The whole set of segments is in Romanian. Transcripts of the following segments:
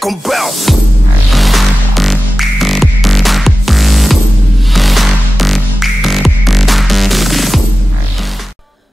make 'em bounce.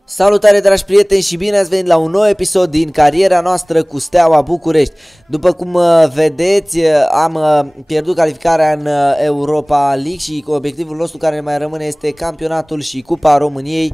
Salutare dragi prieteni și bine ați venit la un nou episod din cariera noastră cu Steaua București. După cum uh, vedeți, uh, am uh, pierdut calificarea în Europa League și obiectivul nostru care ne mai rămâne este campionatul și Cupa României.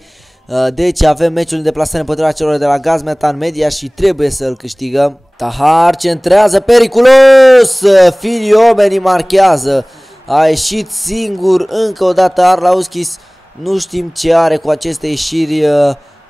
Deci avem meciul de deplasare împotriva celor de la Gazmetan Media și trebuie să îl câștigăm. Tahar centrează periculos, Filii omenii marchează. A ieșit singur încă o dată Arlauskis. Nu știm ce are cu aceste ieșiri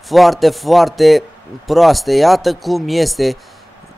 foarte, foarte proaste. Iată cum este.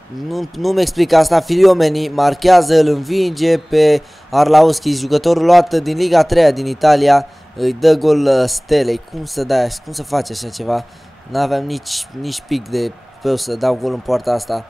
Nu, nu-mi explic asta. Filiomeni marchează, îl învinge pe Arlauskis, jucătorul luat din Liga 3 din Italia. Îi dă gol uh, Stelei. Cum să dai, cum să faci așa ceva? N-aveam nici, nici pic de pe să dau gol în poarta asta.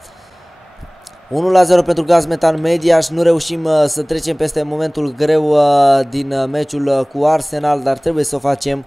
1 la 0 pentru Gaz Metan Media și nu reușim uh, să trecem peste momentul greu uh, din uh, meciul uh, cu Arsenal, dar trebuie să o facem.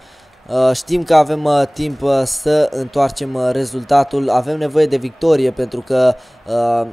Uh, știm că avem uh, timp uh, să întoarcem uh, rezultatul, avem nevoie de victorie pentru că uh,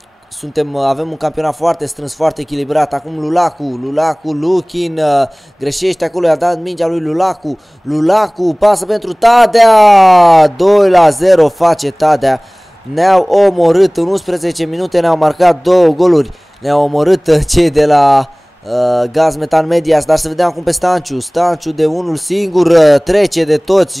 suntem, uh, avem un campionat foarte strâns, foarte echilibrat. Acum Lulacu, Lulacu, Lukin uh, greșește acolo, i-a dat mingea lui Lulacu. Lulacu pasă pentru Tadea. 2 la 0 face Tadea. Ne-au omorât în 11 minute, ne-au marcat două goluri. Ne-au omorât uh, cei de la uh, Gaz Metan Medias, dar să vedem acum pe Stanciu. Stanciu de unul singur uh, trece de toți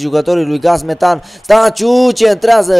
jucătorii lui Gaz Metan. Stanciu centrează.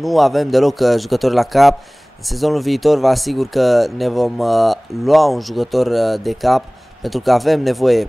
Nu avem deloc uh, jucători la cap. În sezonul viitor vă asigur că ne vom uh, lua un jucător uh, de cap pentru că avem nevoie.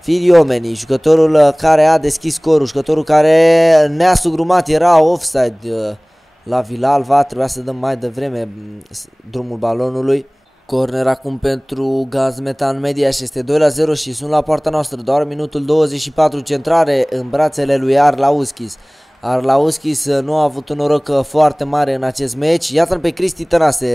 Filiomeni, jucătorul uh, care a deschis scorul, jucătorul care ne-a sugrumat, era offside uh, la Vilalva, trebuia să dăm mai devreme mm, drumul balonului. Corner acum pentru Gaz Metan Media și este 2 la 0 și sunt la poarta noastră, doar minutul 24 centrare în brațele lui Arlauskis. Arlauskis uh, nu a avut un noroc uh, foarte mare în acest meci. Iată-l pe Cristi Tănase,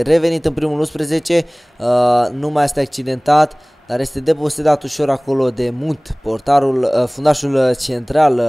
revenit în primul 11, uh, nu mai este accidentat, dar este deposedat ușor acolo de Mut, portarul, uh, fundașul uh, central uh,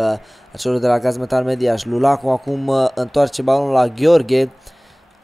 a celor de la Gaz Metal Mediaș. Lulacu acum uh, întoarce balonul la Gheorghe.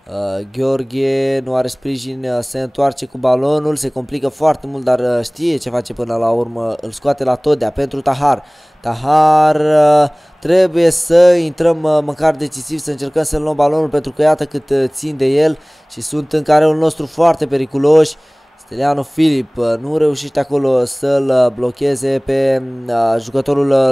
Uh, Gheorghe nu are sprijin, uh, se întoarce cu balonul, se complică foarte mult, dar uh, știe ce face până la urmă. Îl scoate la Todea pentru Tahar. Tahar uh, trebuie să intrăm uh, măcar decisiv, să încercăm să luăm balonul pentru că iată cât uh, țin de el și sunt în careul nostru foarte periculoși. Steliano Filip uh, nu reușește acolo să-l uh, blocheze pe uh, jucătorul uh,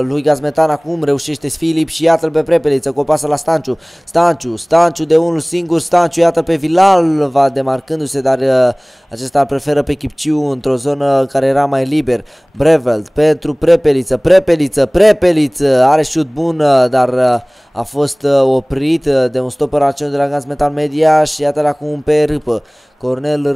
lui Gazmetan acum reușește Filip și iată-l pe Prepeliță cu o pasă la Stanciu. Stanciu, Stanciu de unul singur, Stanciu iată pe Vilal va demarcându-se, dar uh, acesta îl preferă pe Chipciu într-o zonă care era mai liber. Breveld pentru Prepeliță, Prepeliță, Prepeliță, are șut bun, uh, dar uh, a fost uh, oprit uh, de un stopper al celor de la Gazmetan Media și iată-l acum pe Râpă. Cornel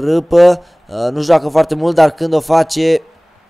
Râpă uh, nu joacă foarte mult, dar când o face,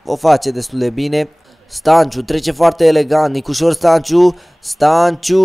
o face destul de bine. Stanciu trece foarte elegant, Nicușor Stanciu, Stanciu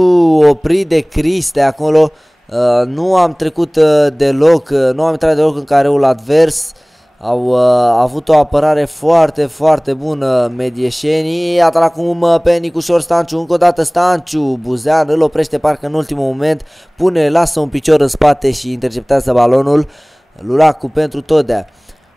oprit de Criste acolo. Uh, nu am trecut uh, deloc, uh, nu am intrat deloc în careul advers. Au uh, avut o apărare foarte, foarte bună medieșenii. Iată acum uh, pe Nicușor Stanciu, încă o dată Stanciu, Buzean îl oprește parcă în ultimul moment, pune, lasă un picior în spate și interceptează balonul. Luracu pentru Todea.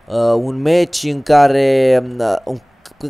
Uh, un meci în care, uh, un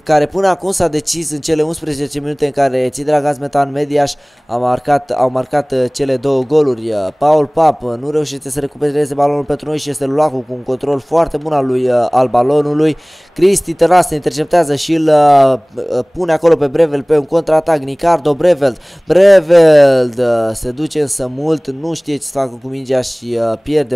care până acum s-a decis în cele 11 minute în care cei de la Gaz Metan Mediaș au marcat, au marcat uh, cele două goluri. Uh, Paul Pap uh, nu reușește să recupereze balonul pentru noi și este Lulacu cu un control foarte bun al, lui, uh, al balonului. Cristi Tănase interceptează și îl uh, uh, pune acolo pe Brevel pe un contraatac. Nicardo Breveld. Breveld uh, se duce însă mult, nu știe ce să facă cu mingea și uh, pierde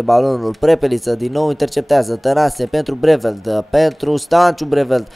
balonul. Prepeliță din nou interceptează. Tănase pentru Breveld, uh, pentru Stanciu Breveld.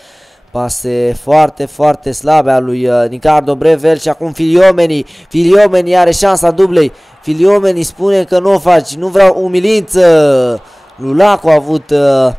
Pase foarte, foarte slabe a lui uh, Nicardo Brevel și acum Filiomeni. Filiomeni are șansa dublei. Filiomeni spune că nu o faci, nu vreau umilință. Lulacu a avut uh,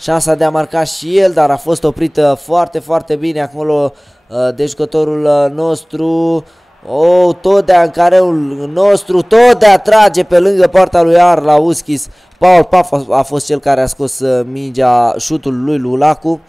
șansa de a marca și el, dar a fost oprit uh, foarte, foarte bine acolo uh, de jucătorul uh, nostru. Oh, Todea în careul nostru, Todea trage pe lângă poarta lui Arla Uschis. Paul Paf a, a fost cel care a scos uh, mingea, șutul lui Lulacu.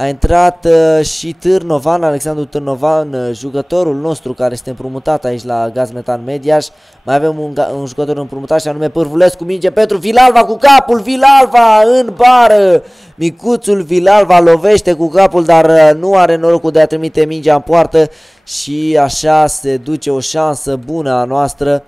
A intrat uh, și Târnovan, Alexandru Târnovan, uh, jucătorul nostru care este împrumutat aici la Gaz Metan Mediaș. Mai avem un, un jucător împrumutat și anume Pârvulescu, minge pentru Vilalva cu capul, Vilalva în bară. Micuțul Vilalva lovește cu capul, dar uh, nu are norocul de a trimite mingea în poartă și așa se duce o șansă bună a noastră.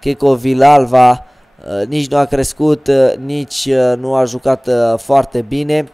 Checo Vilalva uh, nici nu a crescut, uh, nici uh, nu a jucat uh, foarte bine.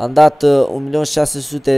Am dat uh,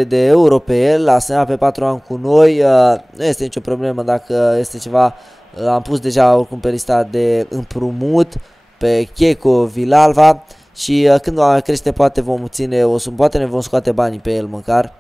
1.600.000 de euro pe el, a semnat pe 4 ani cu noi, uh, nu este nicio problemă dacă este ceva, uh, am pus deja oricum pe lista de împrumut pe Checo Vilalva și uh, când va crește poate vom ține o sum, poate ne vom scoate banii pe el măcar.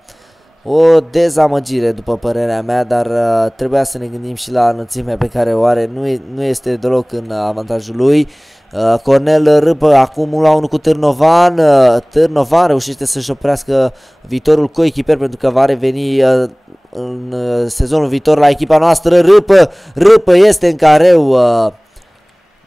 O dezamăgire după părerea mea, dar uh, trebuia să ne gândim și la înălțimea pe care o are, nu, e, nu este deloc în avantajul lui. Uh, Cornel Râpă acum la 1 cu Târnovan, uh, Târnovan reușește să-și oprească viitorul coechiper pentru că va reveni uh, în uh, sezonul viitor la echipa noastră. Râpă, Râpă este în careu, uh,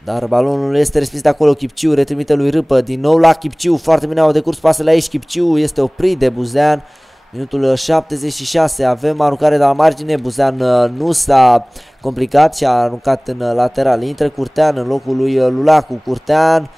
dar balonul este respins de acolo, Chipciu retrimite lui Râpă, din nou la Chipciu, foarte bine au decurs pasele aici, Chipciu este oprit de Buzean. Minutul 76 avem aruncare de la margine, Buzean uh, nu s-a complicat și a aruncat în uh, lateral. Intră Curtean în locul lui uh, Lulacu. Curtean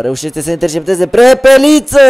reușește să intercepteze Prepeliță!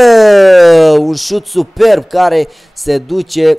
Un șut superb care se duce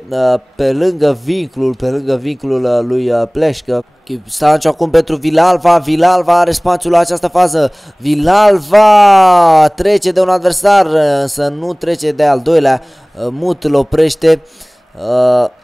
pe lângă vincul, pe lângă vinculul lui Pleșcă. Stanciu acum pentru Vilalva, Vilalva are spațiul la această fază, Vilalva trece de un adversar, însă nu trece de al doilea, Mut îl oprește,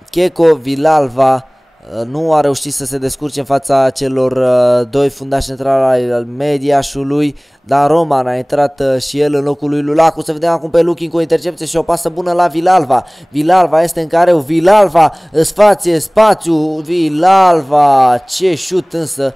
Checo Vilalva nu a reușit să se descurce în fața celor uh, doi fundași centrali al mediașului, dar Roman a intrat uh, și el în locul lui Lulacu. Să vedem acum pe Lukin cu o intercepție și o pasă bună la Vilalva. Vilalva este în careu, Vilalva spație, spațiu, Vilalva, ce șut însă.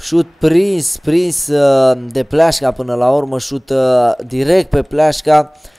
Șut prins, prins uh, de pleașca până la urmă, șut uh, direct pe pleașca. Uh,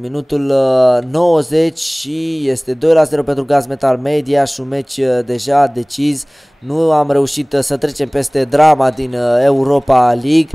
minutul uh, 90 și este 2 la 0 pentru Gaz Metal Media și un meci uh, deja decis. Nu am reușit uh, să trecem peste drama din uh, Europa League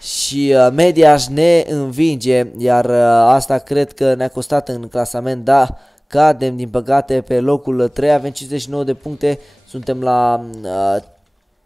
și uh, Mediaș ne învinge, iar uh, asta cred că ne-a costat în clasament, da, cadem din păcate pe locul 3, avem 59 de puncte, suntem la uh,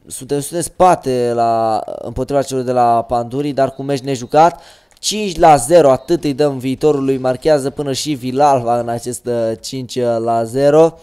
suntem, suntem spate la, împotriva celor de la Pandurii, dar cu meci nejucat. 5 la 0, atât îi dăm viitorului, marchează până și Vilalva în acest 5 uh, uh, la 0.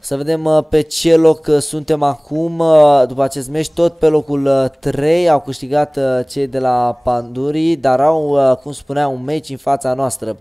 Să vedem uh, pe ce loc suntem acum, după acest meci, tot pe locul 3 au câștigat cei de la Pandurii, dar au, cum spuneam, un meci în fața noastră.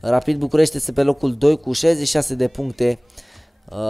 Rapid București este pe locul 2 cu 66 de puncte.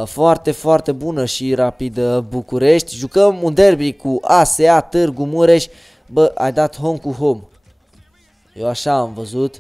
Foarte, foarte bună și Rapid București. Jucăm un derby cu ASA Târgu Mureș. Bă, ai dat home cu home. Eu așa am văzut.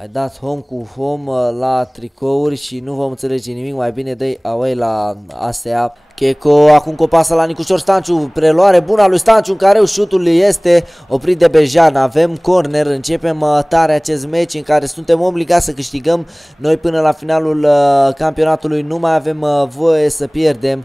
Ai dat home cu home uh, la tricouri și nu vom înțelege nimic. Mai bine dai away la ASEA. Checo acum cu pasă la Nicușor Stanciu. Preluare bună a lui Stanciu în care șutul este oprit de Bejan. Avem corner. Începem uh, tare acest meci în care suntem obligați să câștigăm. Noi până la finalul uh, campionatului nu mai avem voie să pierdem.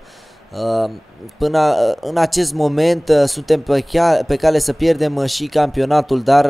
Uh, până uh, în acest moment uh, suntem pe, pe cale să pierdem și campionatul, dar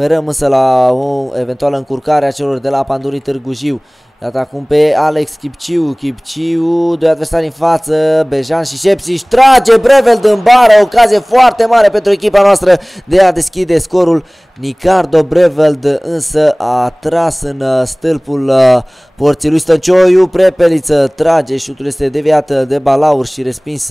sperăm însă la o eventuală încurcare a celor de la Pandurii Târgu Jiu. Iată acum pe Alex Chipciu, Chipciu, doi adversari în față, Bejan și Șepsiș trage Breveld în bară, ocazie foarte mare pentru echipa noastră de a deschide scorul. Nicardo Breveld însă a tras în uh, stâlpul uh, porții lui Stăncioiu, Prepeliță trage, șutul este deviat de Balaur și respins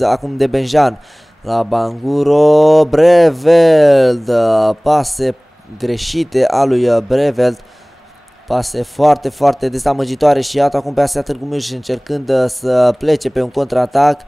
acum de Benjan. La Banguro, Breveld, uh, pase greșite a lui Breveld. Pase foarte, foarte dezamăgitoare și iată acum pe Asea Târgu Mureș încercând uh, să plece pe un contraatac.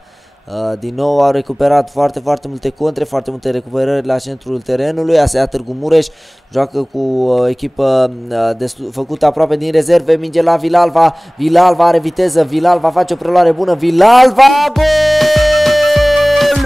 Uh, din nou au recuperat foarte, foarte multe contre, foarte multe recuperări la centrul terenului. Asea Târgu Mureș joacă cu o echipă uh, făcută aproape din rezerve. Minge la Vilalva. Vilalva are viteză. Vilalva face o preluare bună. Vilalva! Gol!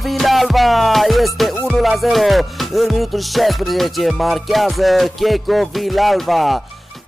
Vilalva este 1 la 0 în minutul 16. Marchează Checo Vilalva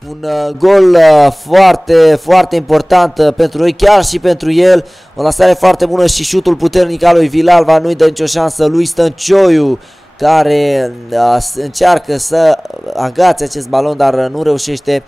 un uh, gol uh, foarte, foarte important uh, pentru noi, chiar și pentru el. O lansare foarte bună și șutul puternic al lui Vilalva nu-i dă nicio șansă lui Stăncioiu care uh, încearcă să agațe acest balon, dar nu reușește.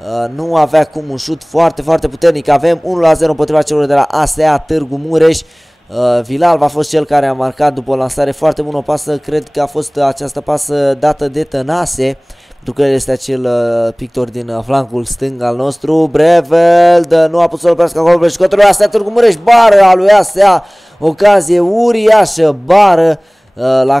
nu avea cum un șut foarte, foarte puternic. Avem 1 la 0 împotriva celor de la ASEA Târgu Mureș. Uh, Vilalva a fost cel care a marcat după o lansare foarte bună o pasă, cred că a fost această pasă dată de Tănase, pentru că el este acel uh, pictor din uh, flancul stâng al nostru. Breveld nu a putut să-l oprească acolo pe jucătorul Astea Târgu Mureș, bară a lui Astea, ocazie uriașă, bară uh, la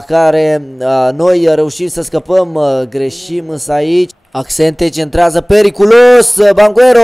care uh, noi reușim să scăpăm, uh, greșim însă aici. Accente centrează periculos, Banguero,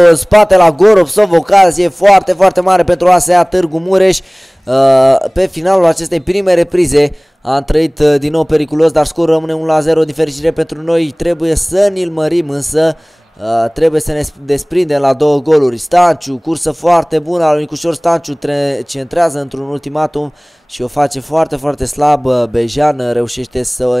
spate la Goropsov, ocazie foarte, foarte mare pentru ASEA Târgu Mureș. Uh, pe finalul acestei prime reprize a trăit uh, din nou periculos, dar scorul rămâne 1 la 0 din fericire pentru noi. Trebuie să ne-l mărim însă. Uh, trebuie să ne desprindem la două goluri. Stanciu, cursă foarte bună al lui Nicușor Stanciu, centrează într-un ultimatum și o face foarte, foarte slab. Bejan reușește să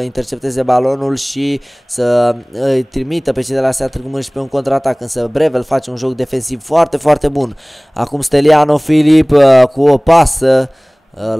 intercepteze balonul și să îi trimită pe cei de la Sea Târgu și pe un contraatac, însă Brevel face un joc defensiv foarte, foarte bun. Acum Steliano Filip uh, cu o pasă Uh,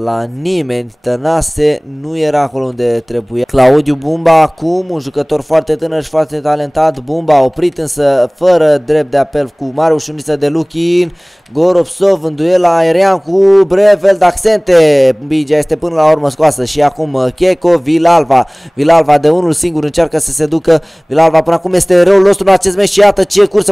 la nimeni. Tănase nu era acolo unde trebuia. Claudiu Bumba acum, un jucător foarte tânăr și foarte talentat. Bumba a oprit însă fără drept de apel cu mare ușuniță de Lukin. Goropsov în duel aerian cu Brevel Accente. Bigea este până la urmă scoasă și acum uh, Checo Vilalva. Vilalva de unul singur încearcă să se ducă. Vilalva până acum este răul nostru în acest meci și iată ce cursă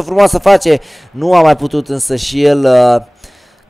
frumoasă face. Nu a mai putut însă și el... Uh,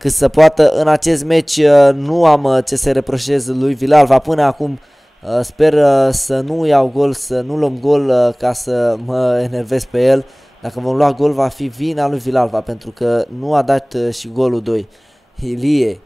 cât să poată. În acest meci uh, nu am uh, ce să reproșez lui Vilalva până acum. Uh, sper să nu iau gol, să nu luăm gol ca să mă enervez pe el. Dacă vom lua gol va fi vina lui Vilalva pentru că nu a dat și golul 2. Ilie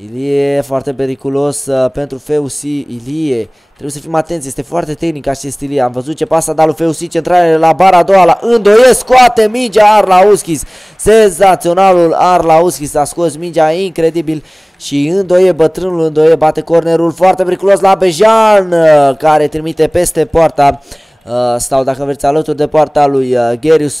Ilie foarte periculos uh, pentru Feusi. Ilie, trebuie să fim atenți, este foarte tehnic acest Ilie. Am văzut ce pasa dat lui Feusi centrale la bara a doua, la îndoie, scoate mingea Arlauskis. Senzaționalul Arlauskis a scos mingea incredibil și îndoie, bătrânul îndoie, bate cornerul foarte periculos la Bejan, uh, care trimite peste poarta. Uh, stau dacă vreți alături de poarta lui Gerius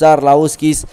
Arlauskis.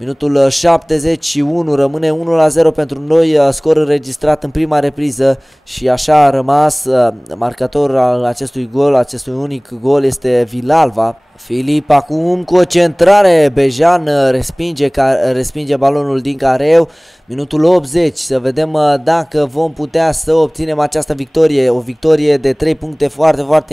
Minutul 71 uh, rămâne 1 la 0 pentru noi, uh, scor înregistrat în prima repriză și așa a rămas uh, marcator al acestui gol, acestui unic gol este Vilalva. Filip acum cu o centrare, Bejan respinge, ca, respinge balonul din careu, minutul 80, să vedem dacă vom putea să obținem această victorie, o victorie de 3 puncte foarte, foarte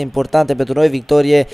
importante pentru noi, victorie,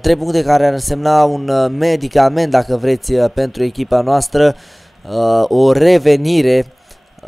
3 puncte care ar însemna un medicament, dacă vreți, pentru echipa noastră, o revenire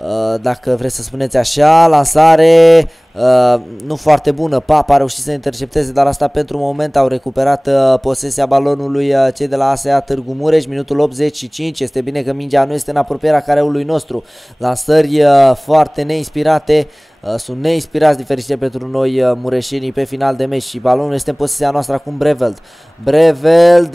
Uh, dacă vreți să spuneți așa, lansare uh, nu foarte bună, Papa a reușit să intercepteze, dar asta pentru moment. Au recuperat uh, posesia balonului uh, cei de la ASEA Târgu Mureș, minutul 85, este bine că mingea nu este în apropierea careului nostru, lansări uh, foarte neinspirate, Uh, sunt neinspirați din fericire pentru noi uh, mureșenii pe final de meci și balonul este în posesia noastră acum Breveld. Breveld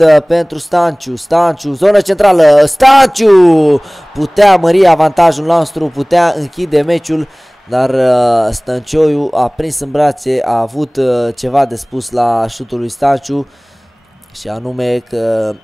uh, pentru Stanciu, Stanciu, zonă centrală, Stanciu! Putea mări avantajul nostru, putea închide meciul, dar uh, Stăncioiu a prins în brațe, a avut uh, ceva de spus la șutul lui Stanciu și anume că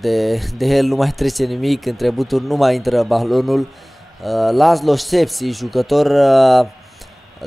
de, de el nu mai trece nimic, între buturi nu mai intră balonul. Uh, Laszlo Sepsi, jucător uh,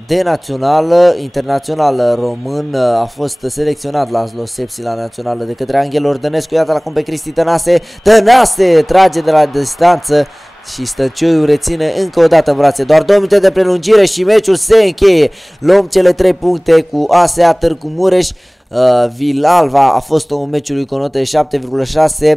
de națională, internațional român, a fost selecționat la Sepsi la națională de către Angel Ordănescu, iată la cum pe Cristi Tănase, Tănase trage de la distanță și Stăcioiu reține încă o dată în brațe, doar 2 minute de prelungire și meciul se încheie, luăm cele 3 puncte cu ASEA Târgu Mureș, uh, Vilalva a fost un meciului cu notă de 7,6,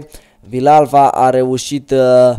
Vilalva a reușit uh,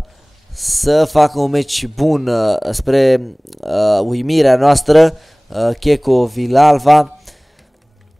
să facă un meci bun uh, spre uh, uimirea noastră, uh, Checo Vilalva.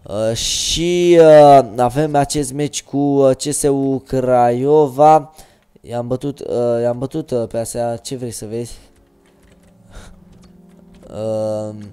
Uh, și uh, avem acest meci cu uh, CSU Craiova. I-am bătut, uh, i-am bătut uh, pe asea, ce vrei să vezi? Uh,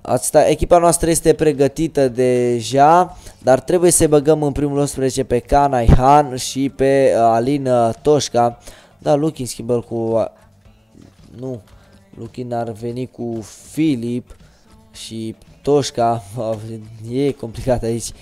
Asta, echipa noastră este pregătită deja, dar trebuie să băgăm în primul 11 pe Kanai Han și pe uh, Alin uh, Toșca. Da, Lukin schimbă cu... Nu. Lukin ar veni cu Filip și Toșca. E complicat aici.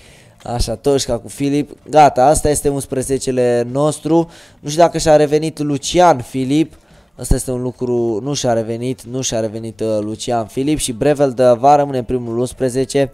Așa, Toșca cu Filip. Gata, asta este 11-le nostru. Nu știu dacă și-a revenit Lucian Filip. Asta este un lucru, nu și-a revenit, nu și-a revenit uh, Lucian Filip și Brevel de va rămâne în primul 11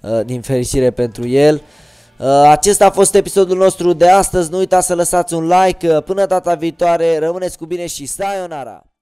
uh, din fericire pentru el. Acesta a fost episodul nostru de astăzi, nu uitați să lăsați un like, până data viitoare, rămâneți cu bine și sayonara!